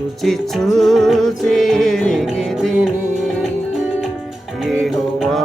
రుచి చూచి తిని యెహోవా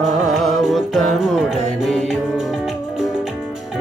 ఉత్తముడనియు.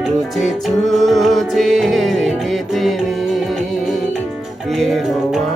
రుచి చూచి తిని యెహోవా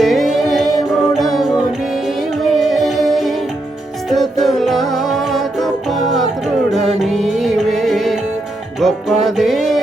దేవుడవు నీవే. స్థుతులకు పాత్రుడ నీవే. గొప్ప దేవుడవు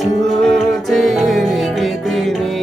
చూచి తిని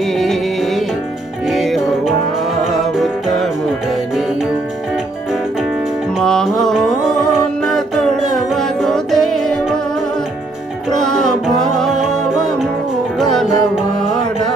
యెహోవా ఉత్తముడనియు. మహోన్నతుడవగు దేవా ప్రభావము గలవాడా.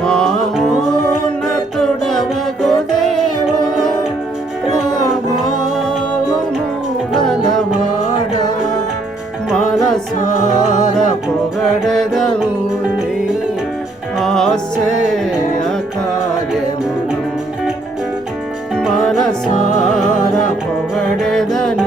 మహోన్నతుడవగు దేవా ప్రభావము గలవాడా. మనసార పొగడదను నీ ఆశ్చర్య కార్యమును మనసార పొగడదని.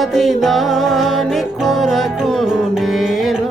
ప్రతిదాని కొరకు నేను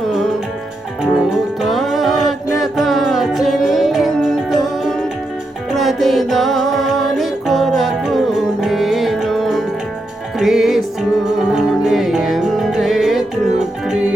కృతజ్ఞత చెల్లింతు. ప్రతిదాని కొరకు నేను క్రీస్తుని ఎందే తృప్తి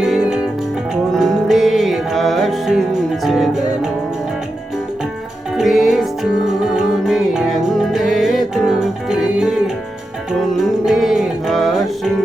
పొంది హర్షించెదను.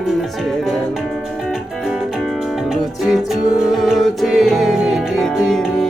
హర్షించెదను రుచి చూచి తిని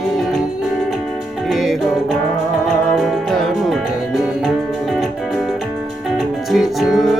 యెహోవా ఉత్తముడనియు. రుచి చూచి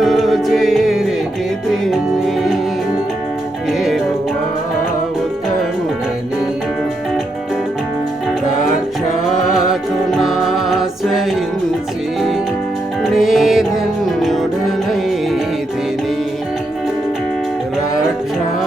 Krishna